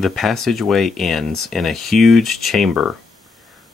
The passageway ends in a huge chamber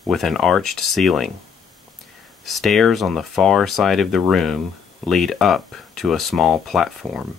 with an arched ceiling. Stairs on the far side of the room lead up to a small platform.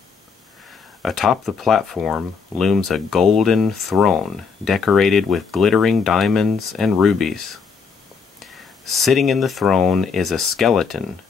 Atop the platform looms a golden throne decorated with glittering diamonds and rubies. Sitting in the throne is a skeleton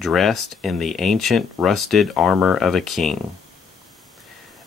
dressed in the ancient rusted armor of a king.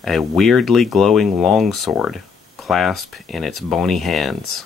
A weirdly glowing longsword clasped in its bony hands.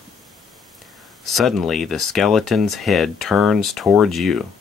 Suddenly, the skeleton's head turns towards you,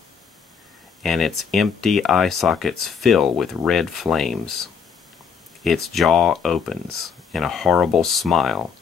and its empty eye sockets fill with red flames. Its jaw opens in a horrible smile.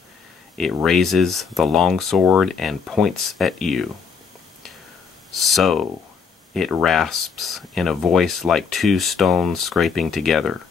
It raises the longsword and points at you. So, it rasps in a voice like two stones scraping together.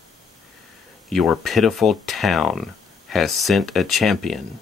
Your pitiful town has sent a champion.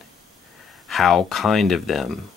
How kind of them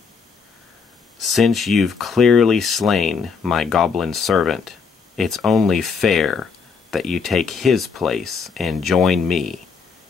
since you've clearly slain my goblin servant, it's only fair that you take his place and join me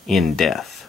in death.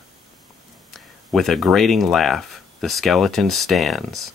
With a grating laugh, the skeleton stands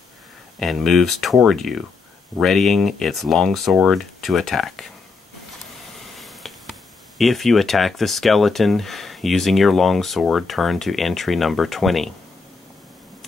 and moves toward you, readying its longsword to attack. If you attack the skeleton using your longsword, turn to entry number 20.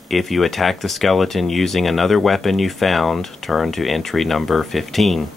If you attack the skeleton using another weapon you found, turn to entry number 15.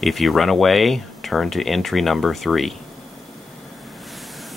If you run away, turn to entry number 3.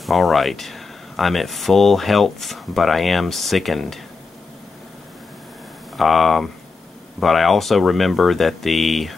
Alright, I'm at full health, but I am sickened. Um, but I also remember that the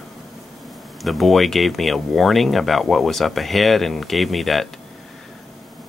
the boy gave me a warning about what was up ahead and gave me that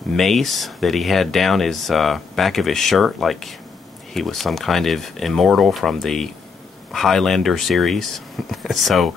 mace that he had down his uh, back of his shirt like he was some kind of immortal from the Highlander series. so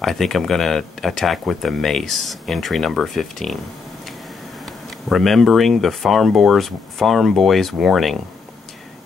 I think I'm going to attack with the mace, entry number 15. Remembering the farm, boy's, farm boy's warning,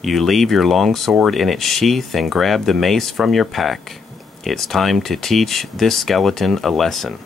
you leave your longsword in its sheath and grab the mace from your pack. It's time to teach this skeleton a lesson.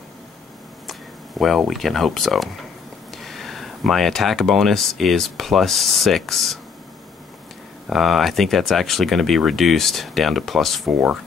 Well, we can hope so. My attack bonus is plus 6 uh, I think that's actually going to be reduced down to plus 4.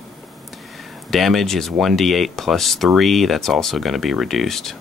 Damage is 1d8 plus 3. That's also going to be reduced.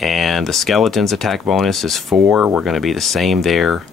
And the skeleton's attack bonus is 4. We're going to be the same there.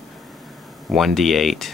1d8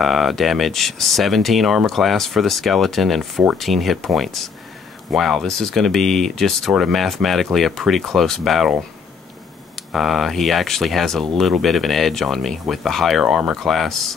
uh, damage. 17 armor class for the skeleton and 14 hit points. Wow, this is going to be just sort of mathematically a pretty close battle. Uh, he actually has a little bit of an edge on me with the higher armor class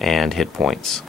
and hit points.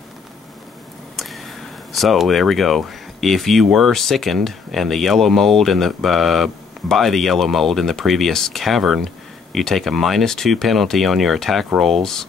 So there we go. If you were sickened and the yellow mold in the uh, by the yellow mold in the previous cavern, you take a minus two penalty on your attack rolls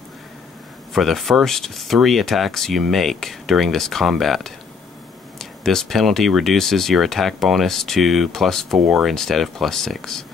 for the first three attacks you make during this combat. This penalty reduces your attack bonus to plus four instead of plus six.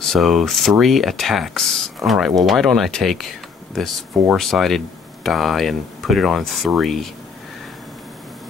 So three attacks. Alright, well why don't I take this four-sided die and put it on three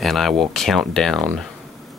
and I will count down.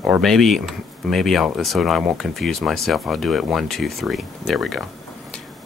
Or maybe maybe I'll so I won't confuse myself, I'll do it one, two, three. There we go.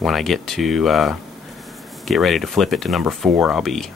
When I get to uh, get ready to flip it to number four, I'll be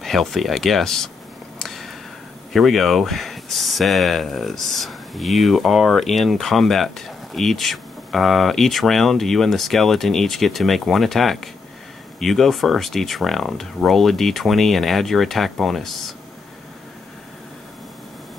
healthy, I guess. Here we go. It says you are in combat. Each uh, each round, you and the skeleton each get to make one attack. You go first each round. Roll a d20 and add your attack bonus.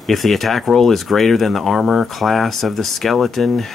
If the attack roll is greater than the armor class of the skeleton,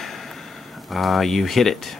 uh, you hit it.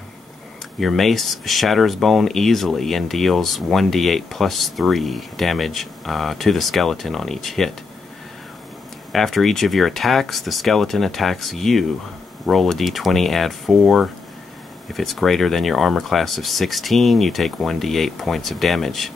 Your mace shatters bone easily and deals 1d8 plus 3 damage uh, to the skeleton on each hit. After each of your attacks, the skeleton attacks you roll a d20, add 4. If it's greater than your armor class of 16, you take 1d8 points of damage.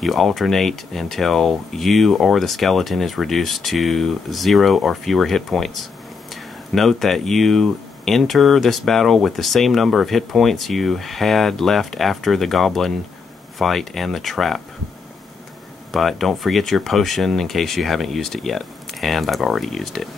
You alternate until you or the skeleton is reduced to 0 or fewer hit points. Note that you enter this battle with the same number of hit points you had left after the goblin fight and the trap. But don't forget your potion in case you haven't used it yet. And I've already used it.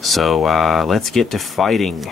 So uh, let's get to fighting.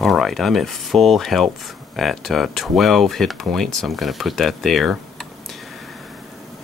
Alright, I'm at full health at uh, 12 hit points. I'm going to put that there.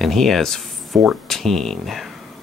And he has 14.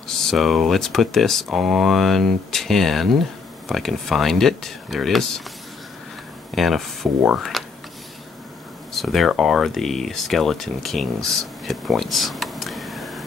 So let's put this on 10, if I can find it. There it is. And a 4. So there are the Skeleton King's hit points.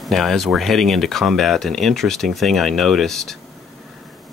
Now, as we're heading into combat, an interesting thing I noticed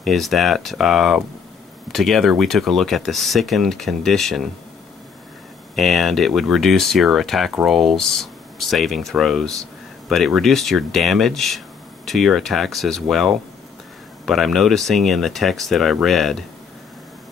is that uh, together we took a look at the sickened condition, and it would reduce your attack rolls, saving throws, but it reduced your damage to your attacks as well. But I'm noticing in the text that I read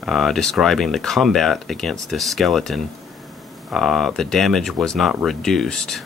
uh, describing the combat against this skeleton, uh, the damage was not reduced.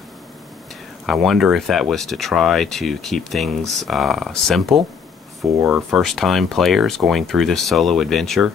I wonder if that was to try to keep things uh, simple for first time players going through this solo adventure.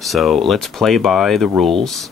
So let's play by the rules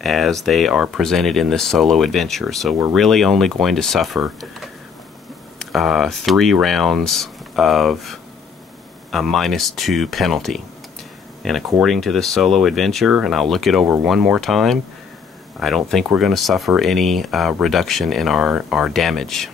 as they are presented in this solo adventure. So we're really only going to suffer uh, three rounds of a minus two penalty. And according to this solo adventure, and I'll look it over one more time, I don't think we're going to suffer any uh, reduction in our, our damage.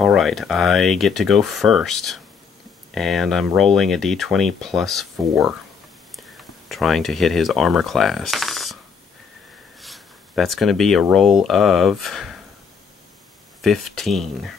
Alright, I get to go first. And I'm rolling a d20 plus 4. Trying to hit his armor class. That's going to be a roll of 15.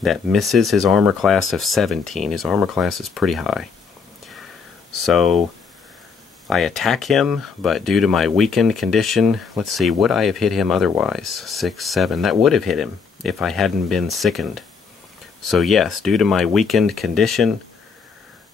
That misses his armor class of 17. His armor class is pretty high. So I attack him, but due to my weakened condition, let's see, would I have hit him otherwise? 6, 7. That would have hit him if I hadn't been sickened. So yes, due to my weakened condition,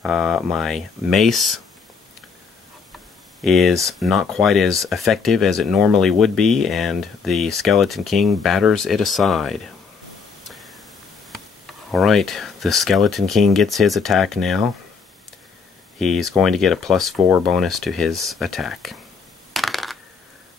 uh, my mace is not quite as effective as it normally would be, and the Skeleton King batters it aside. Alright, the Skeleton King gets his attack now. He's going to get a plus 4 bonus to his attack.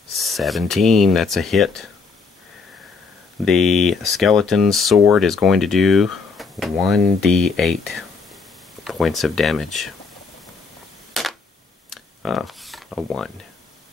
17, that's a hit. The skeleton's sword is going to do 1d8 points of damage. Ah, a 1.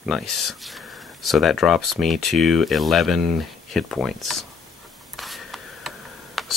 Nice. So that drops me to 11 hit points.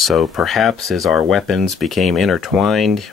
So perhaps as our weapons became intertwined,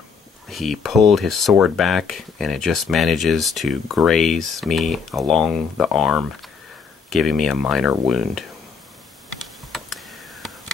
he pulled his sword back and it just manages to graze me along the arm, giving me a minor wound.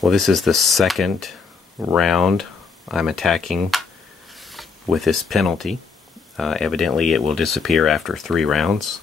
Well, this is the second round I'm attacking with this penalty. Uh, evidently, it will disappear after three rounds.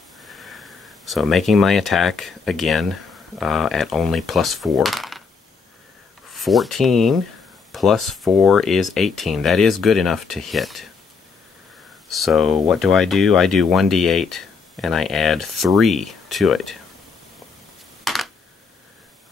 So, making my attack again uh, at only plus four. 14 plus 4 is 18. That is good enough to hit. So, what do I do? I do 1d8 and I add 3 to it.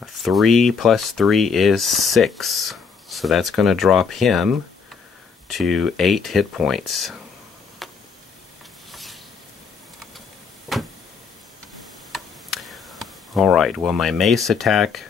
3 plus 3 is 6. So that's going to drop him to 8 hit points. Alright, well my mace attack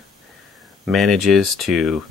manages to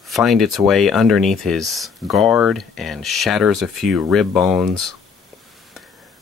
find its way underneath his guard and shatters a few rib bones.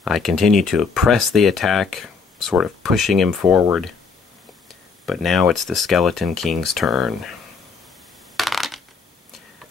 I continue to press the attack, sort of pushing him forward. But now it's the Skeleton King's turn.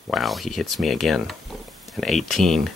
Wow, he hits me again. An 18.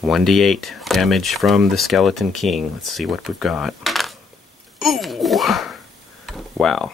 1d8 damage from the Skeleton King. Let's see what we've got. Ooh! Wow.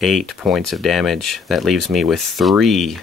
8 points of damage. That leaves me with 3.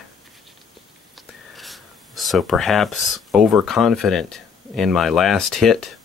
So perhaps overconfident in my last hit,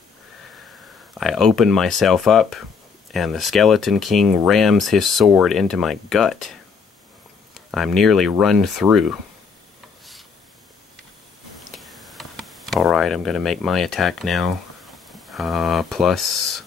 I open myself up and the Skeleton King rams his sword into my gut. I'm nearly run through. Alright, I'm going to make my attack now. Uh, plus,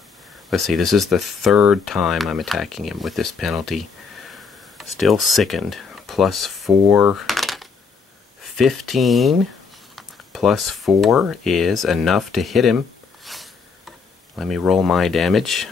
let's see, this is the third time I'm attacking him with this penalty. Still sickened. Plus 4, 15. Plus 4 is enough to hit him. Let me roll my damage.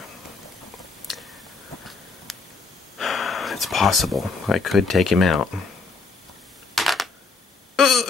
It's possible. I could take him out.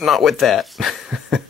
not with that.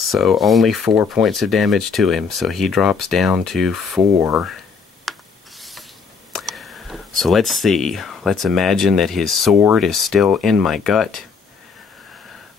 So only four points of damage to him. So he drops down to four. So let's see. Let's imagine that his sword is still in my gut.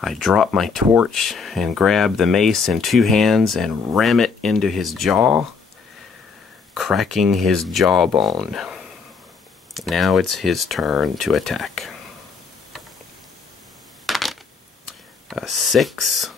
I drop my torch and grab the mace in two hands and ram it into his jaw, cracking his jawbone. Now it's his turn to attack. A 6.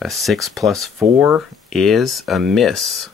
A 6 plus 4 is a miss.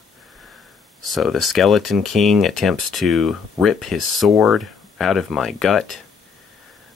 So the Skeleton King attempts to rip his sword out of my gut,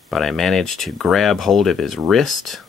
but I manage to grab hold of his wrist,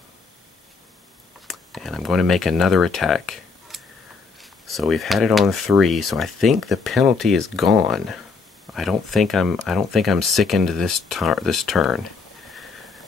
and I'm going to make another attack. So we've had it on three, so I think the penalty is gone. I don't think I'm I don't think I'm sickened this tar this turn.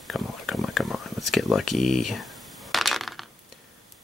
Come on, come on, come on. Let's get lucky.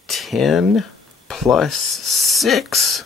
10 plus 6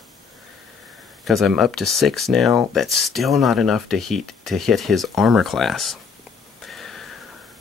because I'm up to six now, that's still not enough to hit, to hit his armor class.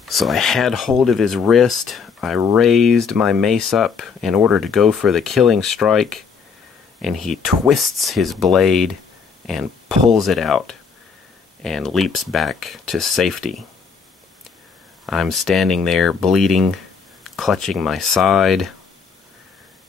So I had hold of his wrist, I raised my mace up in order to go for the killing strike, and he twists his blade and pulls it out and leaps back to safety. I'm standing there bleeding, clutching my side,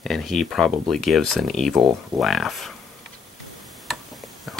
and he probably gives an evil laugh.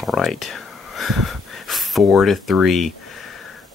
All right. Four to three.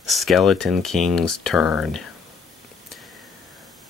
Skeleton King's turn.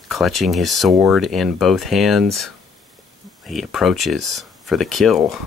Clutching his sword in both hands, he approaches for the kill.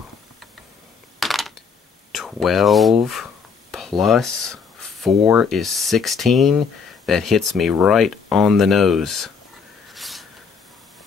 12 plus 4 is 16. That hits me right on the nose.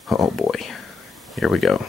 Oh boy. Here we go.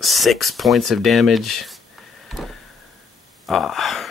Six points of damage. Ah.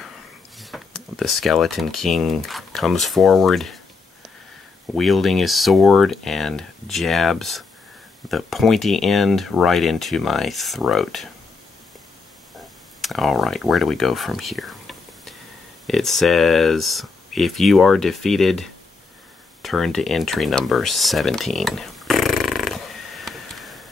The Skeleton King comes forward, wielding his sword, and jabs the pointy end right into my throat. Alright, where do we go from here? It says, if you are defeated, turn to entry number 17.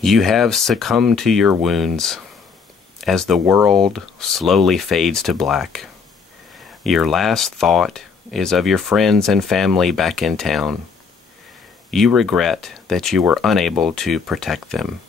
You have succumbed to your wounds as the world slowly fades to black. Your last thought is of your friends and family back in town. You regret that you were unable to protect them.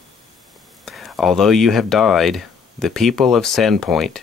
Although you have died, the people of Sandpoint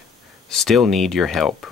still need your help.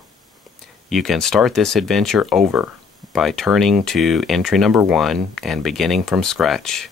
You can start this adventure over by turning to entry number one and beginning from scratch.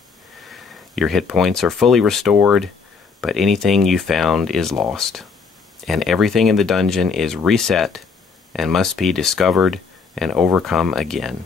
Your hit points are fully restored but anything you found is lost, and everything in the dungeon is reset and must be discovered and overcome again.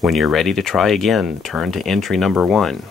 When you're ready to try again, turn to entry number one.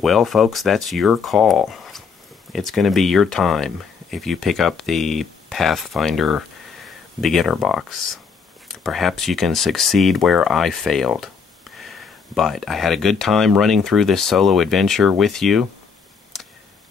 Well, folks, that's your call. It's going to be your time if you pick up the Pathfinder beginner box. Perhaps you can succeed where I failed. But I had a good time running through this solo adventure with you.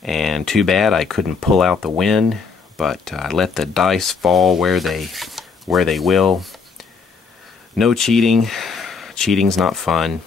And too bad I couldn't pull out the win, but I let the dice fall where they where they will. No cheating. Cheating's not fun.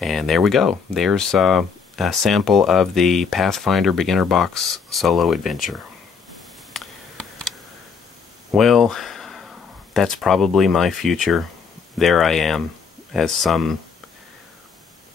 And there we go. There's uh, a sample of the Pathfinder Beginner Box solo adventure. Well, that's probably my future. There I am as some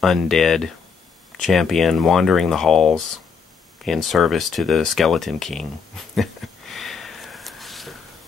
undead champion wandering the halls in service to the Skeleton King.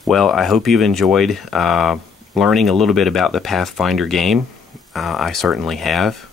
well, I hope you've enjoyed uh, learning a little bit about the Pathfinder game. Uh, I certainly have.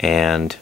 And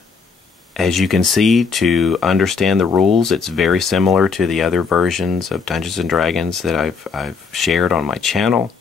as you can see, to understand the rules, it's very similar to the other versions of Dungeons and Dragons that I've, I've shared on my channel.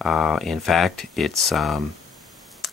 Uh, in fact, it's um,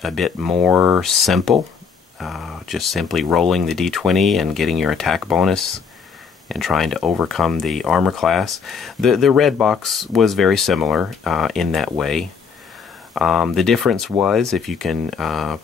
a bit more simple, uh, just simply rolling the d20 and getting your attack bonus and trying to overcome the armor class. The, the red box was very similar uh, in that way. Um, the difference was, if you can uh,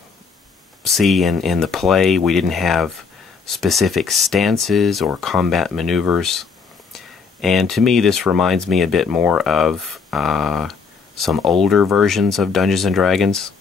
see in, in the play, we didn't have specific stances or combat maneuvers. And to me, this reminds me a bit more of uh, some older versions of Dungeons and Dragons.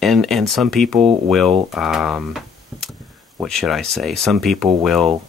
and and some people will um, what should I say? Some people will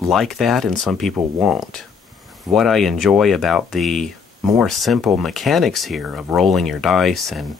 like that, and some people won't. What I enjoy about the more simple mechanics here of rolling your dice and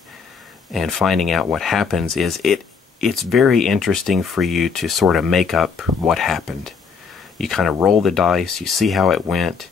and finding out what happens is it it's very interesting for you to sort of make up what happened. You kind of roll the dice, you see how it went,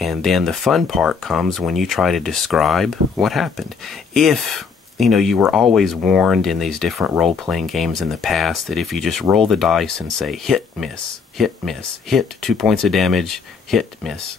and then the fun part comes when you try to describe what happened. If you know, you were always warned in these different role playing games in the past that if you just roll the dice and say hit, miss, hit, miss, hit, two points of damage, hit, miss,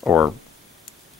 or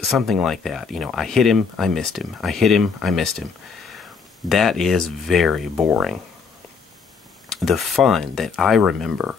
something like that. You know, I hit him, I missed him, I hit him, I missed him. That is very boring. The fun that I remember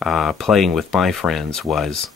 uh, playing with my friends was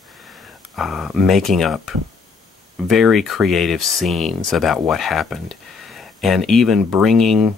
uh, making up very creative scenes about what happened and even bringing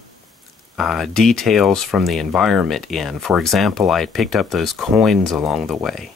uh, details from the environment in. For example, I had picked up those coins along the way.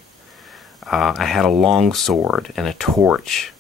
Uh, I had a long sword and a torch.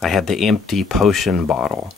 I had the empty potion bottle.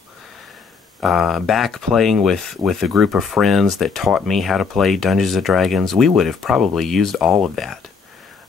Uh, back playing with, with a group of friends that taught me how to play Dungeons and Dragons, we would have probably used all of that.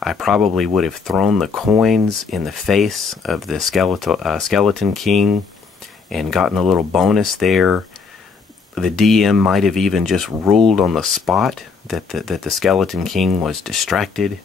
I probably would have thrown the coins in the face of the skeleton, uh, skeleton king and gotten a little bonus there. The DM might have even just ruled on the spot that the, that the Skeleton King was distracted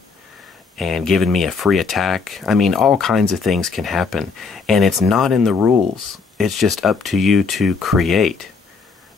and given me a free attack. I mean, all kinds of things can happen, and it's not in the rules. It's just up to you to create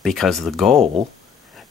because the goal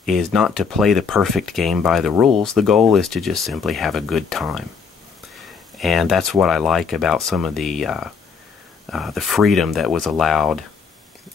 is not to play the perfect game by the rules. The goal is to just simply have a good time. And that's what I like about some of the uh, uh, the freedom that was allowed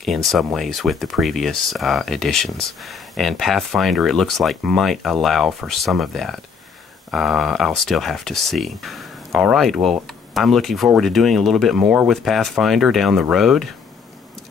in some ways with the previous uh, editions. And Pathfinder, it looks like, might allow for some of that. Uh, I'll still have to see. All right, well, I'm looking forward to doing a little bit more with Pathfinder down the road.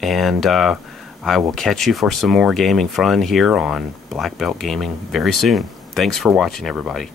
And uh, I will catch you for some more gaming fun here on Black Belt Gaming very soon. Thanks for watching, everybody.